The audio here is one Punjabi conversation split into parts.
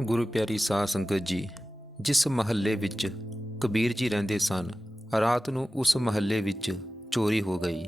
ਗੁਰੂ ਪਿਆਰੀ ਸਾਧ ਸੰਗਤ ਜੀ, ਜਿਸ ਮਹੱਲੇ ਵਿੱਚ ਕਬੀਰ ਜੀ ਰਹਿੰਦੇ ਸਨ, ਰਾਤ ਨੂੰ ਉਸ ਮਹੱਲੇ ਵਿੱਚ ਚੋਰੀ ਹੋ ਗਈ।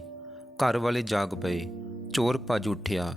ਘਰ ਵਾਲੇ ਜਾਗ ਪਏ, ਚੋਰ ਭੱਜ ਉੱਠਿਆ।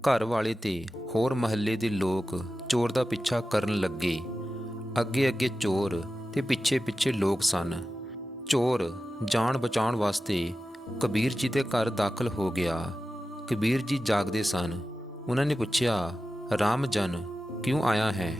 ਘਰ ਵਾਲੇ ਤੇ ਹੋਰ ਮਹੱਲੇ ਦੇ ਲੋਕ ਚੋਰ ਦਾ ਪਿੱਛਾ ਕਰਨ ਲੱਗੇ। ਅੱਗੇ ਅੱਗੇ ਚੋਰ ਤੇ ਪਿੱਛੇ ਪਿੱਛੇ ਲੋਕ ਸਨ। ਚੋਰ ਜਾਨ ਬਚਾਉਣ ਵਾਸਤੇ ਕਬੀਰ ਜੀ ਦੇ ਘਰ ਦਾਖਲ ਹੋ ਗਿਆ। ਕਬੀਰ ਜੀ ਜਾਗਦੇ ਸਨ। ਉਹਨਾਂ ਨੇ ਪੁੱਛਿਆ, ਰਾਮ ਜਨ ਕਿਉਂ ਆਇਆ ਹੈ?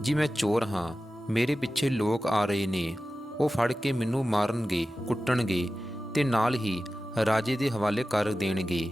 ਜੀ ਮੈਂ ਚੋਰ ਹਾਂ। ਮੇਰੇ ਪਿੱਛੇ ਲੋਕ ਆ ਰਹੇ ਨੇ। ਉਹ ਫੜ ਕੇ ਮੈਨੂੰ ਮਾਰਨਗੇ, ਕੁੱਟਣਗੇ ਤੇ ਨਾਲ ਹੀ ਰਾਜੇ ਦੇ ਹਵਾਲੇ ਕਰ ਦੇਣਗੇ।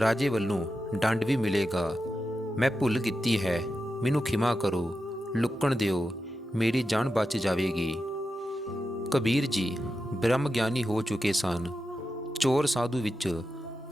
ਰਾਜੇ ਵੱਲੋਂ ਡੰਡ ਵੀ ਮਿਲੇਗਾ। ਮੈਂ ਭੁੱਲ ਕੀਤੀ ਹੈ। ਮੈਨੂੰ ਖਿਮਾ ਕਰੋ। ਲੁੱਕਣ ਦਿਓ। ਮੇਰੀ ਜਾਨ ਬਚ ਜਾਵੇਗੀ। ਕਬੀਰ ਜੀ ਬ੍ਰਹਮ ਗਿਆਨੀ ਹੋ ਚੁੱਕੇ ਸਨ। ਚੋਰ ਸਾਧੂ ਵਿੱਚ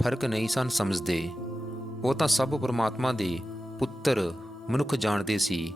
ਫ਼ਰਕ ਨਹੀਂ ਸਨ ਸਮਝਦੇ। ਉਹ ਤਾਂ ਸਭ ਪਰਮਾਤਮਾ ਦੇ ਪੁੱਤਰ ਮਨੁੱਖ ਜਾਣਦੇ ਸੀ,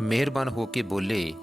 ਮਿਹਰਬਾਨ ਹੋ ਕੇ ਬੋਲੇ,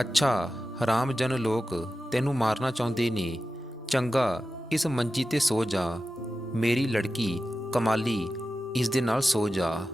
ਅੱਛਾ ਹਰਾਮ ਜਨ ਲੋਕ ਤੈਨੂੰ ਮਾਰਨਾ ਚਾਹੁੰਦੇ ਨੇ, ਚੰਗਾ, ਇਸ ਮੰਜੀ ਤੇ ਸੋ ਜਾ, ਮੇਰੀ ਲੜਕੀ ਕਮਾਲੀ ਇਸ ਦੇ ਨਾਲ ਸੋ ਜਾ।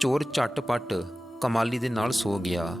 ਚੋਰ ਝਟਪਟ ਕਮਾਲੀ ਦੇ ਨਾਲ ਸੋ ਗਿਆ।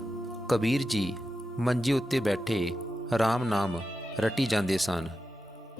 ਕਬੀਰ ਜੀ ਮੰਜੀ ਉੱਤੇ ਬੈਠੇ ਰਾਮ ਨਾਮ ਰਟੀ ਜਾਂਦੇ ਸਨ।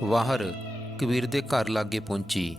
ਵਾਹਰ ਕਬੀਰ ਦੇ ਘਰ ਲਾਗੇ ਪਹੁੰਚੀ।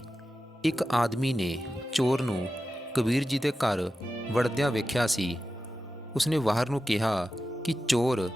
ਇੱਕ ਆਦਮੀ ਨੇ ਚੋਰ ਨੂੰ ਕਬੀਰ ਜੀ ਦੇ ਘਰ ਵੜਦਿਆਂ ਵੇਖਿਆ ਸੀ। ਉਸਨੇ ਵਾਹਰ ਨੂੰ ਕਿਹਾ ਕਿ ਚੋਰ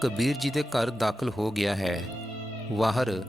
ਕਬੀਰ ਜੀ ਦੇ ਘਰ ਦਾਖਲ ਹੋ ਗਿਆ ਹੈ। ਵਾਹਰ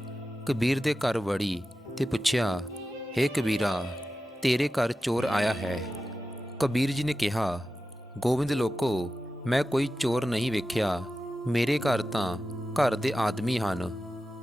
ਕਬੀਰ ਦੇ ਘਰ ਵੜੀ ਤੇ ਪੁੱਛਿਆ, ਹੇ ਕਬੀਰਾ, ਤੇਰੇ ਘਰ ਚੋਰ ਆਇਆ ਹੈ? ਕਬੀਰ ਜੀ ਨੇ ਕਿਹਾ, ਗੋਬਿੰਦ ਲੋਕੋ, ਮੈਂ ਕੋਈ ਚੋਰ ਨਹੀਂ ਵੇਖਿਆ। ਮੇਰੇ ਘਰ ਤਾਂ ਘਰ ਦੇ ਆਦਮੀ ਹਨ।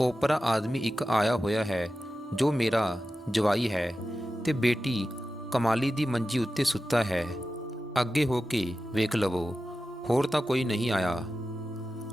ਓਪਰਾ ਆਦਮੀ ਇੱਕ ਆਇਆ ਹੋਇਆ ਹੈ, ਜੋ ਮੇਰਾ ਜਵਾਈ ਹੈ ਤੇ ਬੇਟੀ ਕਮਾਲੀ ਦੀ ਮੰਜੀ ਉੱਤੇ ਸੁੱਤਾ ਹੈ। ਅੱਗੇ ਹੋ ਕੇ ਵੇਖ ਲਵੋ, ਹੋਰ ਤਾਂ ਕੋਈ ਨਹੀਂ ਆਇਆ।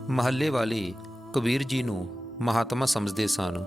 ਮਹੱਲੇ ਵਾਲੇ ਕਬੀਰ ਜੀ ਨੂੰ ਮਹਾਤਮਾ ਸਮਝਦੇ ਸਨ।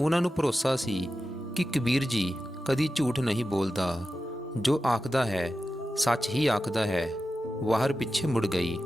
ਉਹਨਾਂ ਨੂੰ ਭਰੋਸਾ ਸੀ ਕਿ ਕਬੀਰ ਜੀ ਕਦੀ ਝੂਠ ਨਹੀਂ ਬੋਲਦਾ। ਜੋ ਆਖਦਾ ਹੈ, ਸੱਚ ਹੀ ਆਖਦਾ ਹੈ, ਵਾਹਰ ਪਿੱਛੇ ਮੁੜ ਗਈ।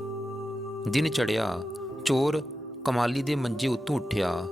ਦਿਨ ਚੜਿਆ ਚੋਰ ਕਮਾਲੀ ਦੇ ਮੰਜੇ ਉੱਤੋਂ ਉੱਠਿਆ।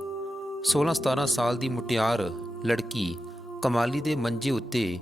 16-17 ਸਾਲ ਦੀ ਮੁਟਿਆਰ ਲੜਕੀ ਕਮਾਲੀ ਦੇ ਮੰਜੇ ਉੱਤੇ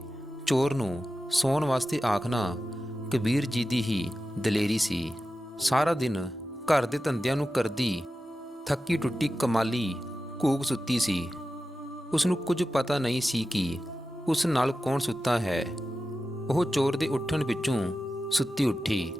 ਚੋਰ ਨੂੰ ਸੌਣ ਵਾਸਤੇ ਆਖਣਾ ਕਬੀਰ ਜੀ ਦੀ ਹੀ ਦਲੇਰੀ ਸੀ। ਸਾਰਾ ਦਿਨ ਘਰ ਦੇ ਧੰਦਿਆਂ ਨੂੰ ਕਰਦੀ ਥੱਕੀ ਟੁੱਟੀ ਕਮਾਲੀ ਕੂਕ ਸੁੱਤੀ ਸੀ। ਉਸ ਨੂੰ ਕੁਝ ਪਤਾ ਨਹੀਂ ਸੀ ਕਿ ਉਸ ਨਾਲ ਕੌਣ ਸੁੱਤਾ ਹੈ। ਉਹ ਚੋਰ ਦੇ ਉੱਠਣ ਵਿੱਚੋਂ ਸੁੱਤੀ ਉੱਠੀ।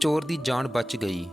ਚੋਰ ਦੀ ਜਾਨ ਬਚ ਗਈ।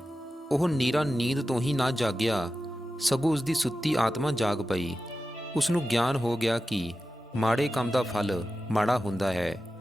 ਉਹ ਨੀਰਾ ਨੀਂਦ ਤੋਂ ਹੀ ਨਾ ਜਾਗਿਆ। ਸਗੋਂ ਉਸ ਦੀ ਸੁੱਤੀ ਆਤਮਾ ਜਾਗ ਪਈ। ਉਸ ਨੂੰ ਗਿਆਨ ਹੋ ਗਿਆ ਕਿ ਮਾੜੇ ਕੰਮ ਦਾ ਫਲ ਮਾੜਾ ਹੁੰਦਾ ਹੈ।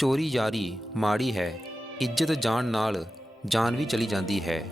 ਚੋਰੀ ਯਾਰੀ ਮਾੜੀ ਹੈ, ਇੱਜ਼ਤ ਜਾਣ ਨਾਲ ਜਾਨ ਵੀ ਚਲੀ ਜਾਂਦੀ ਹੈ।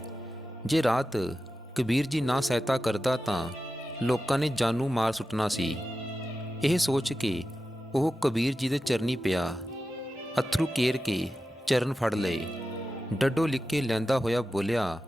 ਜੇ ਰਾਤ ਕਬੀਰ ਜੀ ਨਾ ਸਹਾਇਤਾ ਕਰਦਾ ਤਾਂ ਲੋਕਾਂ ਨੇ ਜਾਨੂ ਮਾਰ ਸੁੱਟਣਾ ਸੀ। ਇਹ ਸੋਚ ਕੇ ਉਹ ਕਬੀਰ ਜੀ ਦੇ ਚਰਨੀ ਪਿਆ, ਅਥਰੂ ਕੇਰ ਕੇ ਚਰਨ ਫੜ ਲਏ। ਡੱਡੋ ਲਿਖ ਕੇ ਲੈਂਦਾ ਹੋਇਆ ਬੋਲਿਆ,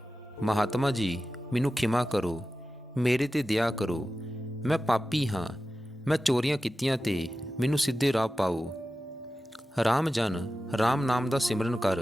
ਮਹਾਤਮਾ ਜੀ, ਮੈਨੂੰ ਖਿਮਾ ਕਰੋ, ਮੇਰੇ ਤੇ ਦਇਆ ਕਰੋ। ਮੈਂ ਪਾਪੀ ਹਾਂ, ਮੈਂ ਚੋਰੀਆਂ ਕੀਤੀਆਂ ਤੇ ਮੈਨੂੰ ਸਿੱਧੇ ਰਾਹ ਪਾਓ। ਰਾਮ ਜਨ, ਰਾਮ ਨਾਮ ਦਾ ਸਿਮਰਨ ਕਰ,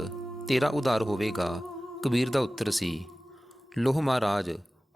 ਤੇਰਾ ਉਧਾਰ ਹੋਵੇਗਾ। ਕਬੀਰ ਦਾ ਉੱਤਰ ਸੀ, ਲੋਹ ਮਹਾਰਾਜ,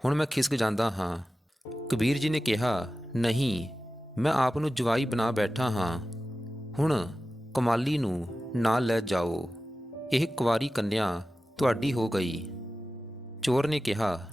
ਹੁਣ ਮੈਂ ਖਿਸਕ ਜਾਂਦਾ ਹਾਂ। ਕਬੀਰ ਜੀ ਨੇ ਕਿਹਾ, ਨਹੀਂ, ਮੈਂ ਆਪ ਨੂੰ ਜਵਾਈ ਬਣਾ ਬੈਠਾ ਹਾਂ। ਹੁਣ ਕਮਾਲੀ ਨੂੰ ਨਾਲ ਲੈ ਜਾਓ। ਇਹ ਕੁਵਾਰੀ ਕੰਨਿਆ ਤੁਹਾਡੀ ਹੋ ਗਈ। ਚੋਰ ਨੇ ਕਿਹਾ,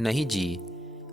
ਨਹੀਂ ਜੀ,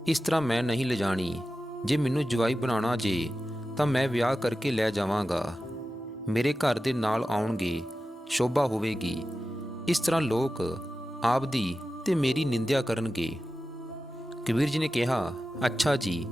ਇਸ ਤਰ੍ਹਾਂ ਮੈਂ ਨਹੀਂ ਲਿਜਾਣੀ। ਜੇ ਮੈਨੂੰ ਜਵਾਈ ਬਣਾਉਣਾ ਜੇ, ਤਾਂ ਮੈਂ ਵਿਆਹ ਕਰਕੇ ਲੈ ਜਾਵਾਂਗਾ। ਮੇਰੇ ਘਰ ਦੇ ਨਾਲ ਆਉਣਗੇ, ਸ਼ੋਭਾ ਹੋਵੇਗੀ। ਇਸ ਤਰ੍ਹਾਂ ਲੋਕ ਆਪ ਦੀ ਤੇ ਮੇਰੀ ਨਿੰਦਿਆ ਕਰਨਗੇ। ਕਬੀਰ ਜੀ ਨੇ ਕਿਹਾ, ਅੱਛਾ ਜੀ,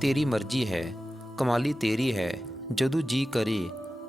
ਤੇਰੀ ਮਰਜ਼ੀ ਹੈ, ਕਮਾਲੀ ਤੇਰੀ ਹੈ, ਜਦੋਂ ਜੀ ਕਰੇ,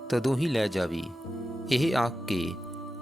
ਤਦੋਂ ਹੀ ਲੈ ਜਾਵੀ। ਇਹ ਆਖ ਕੇ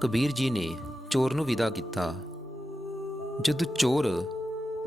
ਕਬੀਰ ਜੀ ਨੇ ਚੋਰ ਨੂੰ ਵਿਦਾ ਕੀਤਾ। ਜਦੋਂ ਚੋਰ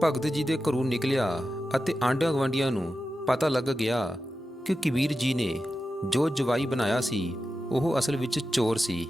ਭਗਤ ਜੀ ਦੇ ਘਰੋਂ ਨਿਕਲਿਆ ਅਤੇ ਆਂਡਿਆਂ ਗਵਾਂਡੀਆਂ ਨੂੰ ਪਤਾ ਲੱਗ ਗਿਆ ਕਿ ਕਬੀਰ ਜੀ ਨੇ ਜੋ ਜਵਾਈ ਬਣਾਇਆ ਸੀ, ਉਹ ਅਸਲ ਵਿੱਚ ਚੋਰ ਸੀ।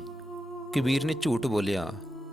ਕਬੀਰ ਨੇ ਝੂਠ ਬੋਲਿਆ।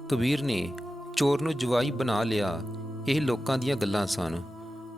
ਕਬੀਰ ਨੇ ਚੋਰ ਨੂੰ ਜਵਾਈ ਬਣਾ ਲਿਆ। ਇਹ ਲੋਕਾਂ ਦੀਆਂ ਗੱਲਾਂ ਸਨ।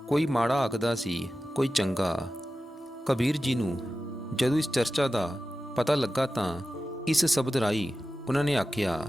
ਕੋਈ ਮਾੜਾ ਆਖਦਾ ਸੀ, ਕੋਈ ਚੰਗਾ। ਕਬੀਰ ਜੀ ਨੂੰ ਜਦੋਂ ਇਸ ਚਰਚਾ ਦਾ ਪਤਾ ਲੱਗਾ ਤਾਂ ਇਸ ਸ਼ਬਦ ਰਾਈ ਉਹਨਾਂ ਨੇ ਆਖਿਆ,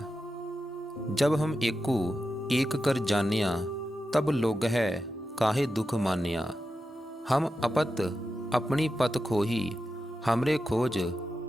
ਜਬ ਹਮ ਏਕੂ ਏਕ ਕਰ ਜਾਣਿਆ, ਤਬ ਲੋਗ ਹੈ ਕਾਹੇ ਦੁਖ ਮਾਨਿਆ। ਹਮ ਅਪਤ ਆਪਣੀ ਪਤ ਖੋਹੀ ਹਮਰੇ ਖੋਜ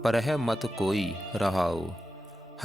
ਪਰਹਿ ਮਤ ਕੋਈ ਰਹਾਓ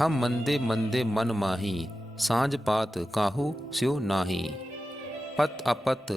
ਹਮ ਮੰਦੇ ਮੰਦੇ ਮਨ ਮਾਹੀ ਸਾਂਝ ਪਾਤ ਕਾਹੂ ਸਿਓ ਨਾਹੀ पत अपत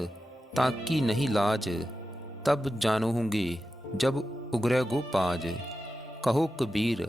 ताकी नहीं लाज तब जानूंगी जब उगरे गो पाज कहो कबीर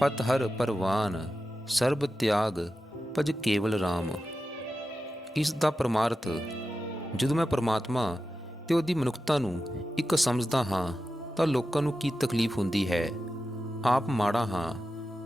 पत हर परवान ਸਰਬ ਤਿਆਗ ਭਜ ਕੇਵਲ RAM ਇਸ ਦਾ ਪਰਮਾਰਥ ਜਦੋਂ ਮੈਂ ਪਰਮਾਤਮਾ ਤੇ ਉਹਦੀ ਮਨੁੱਖਤਾ ਨੂੰ ਇੱਕ ਸਮਝਦਾ ਹਾਂ ਤਾਂ ਲੋਕਾਂ ਨੂੰ ਕੀ ਤਕਲੀਫ ਹੁੰਦੀ ਹੈ? ਆਪ ਮਾੜਾ ਹਾਂ,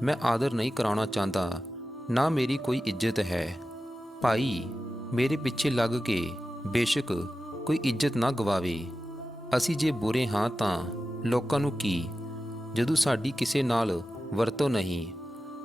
ਮੈਂ ਆਦਰ ਨਹੀਂ ਕਰਾਉਣਾ ਚਾਹੁੰਦਾ, ਨਾ ਮੇਰੀ ਕੋਈ ਇੱਜ਼ਤ ਹੈ। ਭਾਈ, ਮੇਰੇ ਪਿੱਛੇ ਲੱਗ ਕੇ ਬੇਸ਼ੱਕ ਕੋਈ ਇੱਜ਼ਤ ਨਾ ਗਵਾਵੇ। ਅਸੀਂ ਜੇ ਬੁਰੇ ਹਾਂ ਤਾਂ ਲੋਕਾਂ ਨੂੰ ਕੀ? ਜਦੋਂ ਸਾਡੀ ਕਿਸੇ ਨਾਲ ਵਰਤੋਂ ਨਹੀਂ,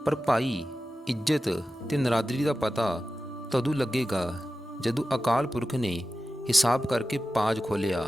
ਪਰ ਭਾਈ, ਇੱਜ਼ਤ ਤੇ ਨਰਾਦਰੀ ਦਾ ਪਤਾ ਤਦੋਂ ਲੱਗੇਗਾ ਜਦੋਂ ਅਕਾਲ ਪੁਰਖ ਨੇ ਹਿਸਾਬ ਕਰਕੇ ਪਾਜ ਖੋਲਿਆ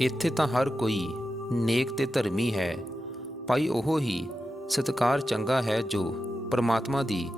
ਇੱਥੇ ਤਾਂ ਹਰ ਕੋਈ ਨੇਕ ਤੇ ਧਰਮੀ ਹੈ। ਭਾਈ ਉਹ ਹੀ ਸਤਕਾਰ ਚੰਗਾ ਹੈ ਜੋ ਪਰਮਾਤਮਾ ਦੀ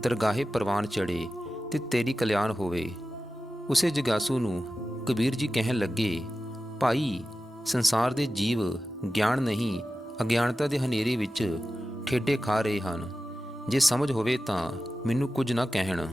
ਦਰਗਾਹੇ ਪ੍ਰਵਾਨ ਚੜੇ ਤੇ ਤੇਰੀ ਕਲਿਆਣ ਹੋਵੇ। ਉਸੇ ਜਗਾਸੂ ਨੂੰ ਕਬੀਰ ਜੀ ਕਹਿਣ ਲੱਗੇ, ਭਾਈ, ਸੰਸਾਰ ਦੇ ਜੀਵ ਗਿਆਨ ਨਹੀਂ, ਅਗਿਆਨਤਾ ਦੇ ਹਨੇਰੇ ਵਿੱਚ ਠੇਡੇ ਖਾ ਰਹੇ ਹਨ। ਜੇ ਸਮਝ ਹੋਵੇ ਤਾਂ ਮੈਨੂੰ ਕੁਝ ਨਾ ਕਹਿਣ।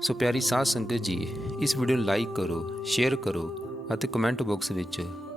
ਸੋ ਪਿਆਰੀ ਸਾਧ ਸੰਗਤ ਜੀ, ਇਸ ਵੀਡੀਓ ਨੂੰ ਲਾਈਕ ਕਰੋ ਸ਼ੇਅਰ ਕਰੋ ਅਤੇ ਕਮੈਂਟ ਬਾਕਸ ਵਿੱਚ